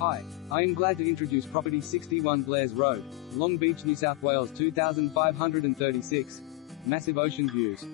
Hi, I am glad to introduce property 61 Blairs Road, Long Beach, New South Wales 2536. Massive ocean views.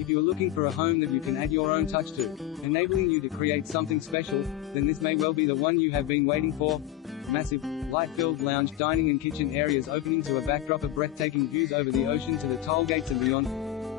If you are looking for a home that you can add your own touch to, enabling you to create something special, then this may well be the one you have been waiting for. Massive, light-filled lounge, dining and kitchen areas opening to a backdrop of breathtaking views over the ocean to the Tollgates and beyond.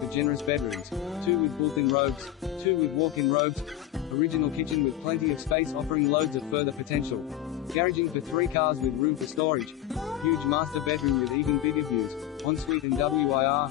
The generous bedrooms, two with built-in robes, two with walk-in robes, original kitchen with plenty of space offering loads of further potential. Garaging for three cars with room for storage. Huge master bedroom with even bigger views, ensuite and WIR.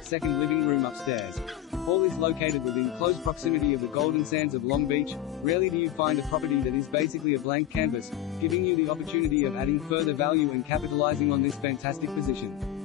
Second living room upstairs. All is located within close proximity of the golden sands of Long Beach. Rarely do you find a property that is basically a blank canvas, giving you the opportunity of adding further value and capitalizing on this fantastic position.